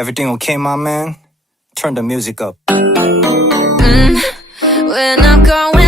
Everything okay, my man? Turn the music up. Mm, Not going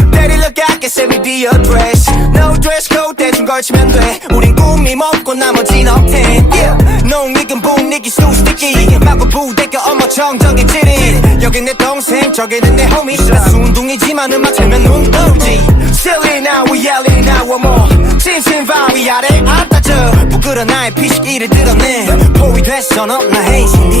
the address. No dress code 대충 걸치면 돼. 우린 꿈이 먹고 나머진 업텐. Yeah. 농익은 분위기 sticky. 마구 부대껴 어머 정적인 찌릿. 여긴 내 동생, 저기는 내 homie. 순둥이지만 음악 틀면 눈 떠오지. Silly now, we yelling now one more. 찐친 바위 아래 앞다져. 부끄러 나의 피식기를 드러내. 포위 됐어, 너나 헤이신 니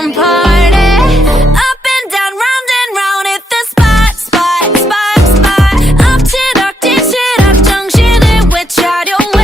없던 party. Up and down, round and round, hit the spot, spot, spot, spot. 엎치락 뒤치락 정신을 외차려 왜?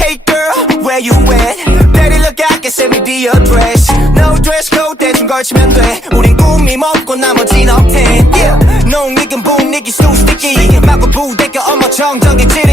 Hey girl, where you at? Daddy look I can send me the address. No dress code 대충 걸치면 돼. 우린 꿈이 먹고 나머진 업텐. Yeah. 농익은 분위기 so sticky. 마구 부대껴 어머 정적인 찌릿.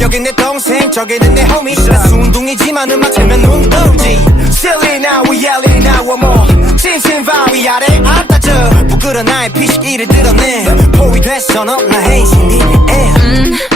여긴 내 동생, 저기는 내 homie. 순둥이지만 음악 틀면 눈 떠오지. Silly now, we yelling now one more. 찐친 바위 아래 앞다져. 부끄러 나의 피식기를 드러내. 포위 됐어, 너나 헤이신 니 We're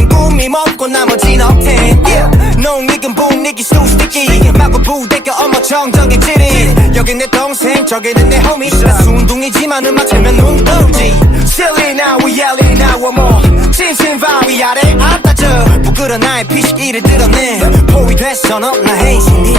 꿈이 먹고 나머진 업텐. Yeah. 농 익은 분위기 sticky. 마구 부대껴 어머 정적인 찌릿. 여긴 내 동생, 저기는 내 homie. 순둥이지만 음악 틀면 눈 떠오지. Silly now, we yelling now one more. 찐친 바위 아래 앞다져. 부끄러 나의 피식기를 드러내. 포위 됐어, 너나 헤이신 니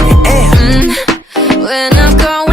We're not going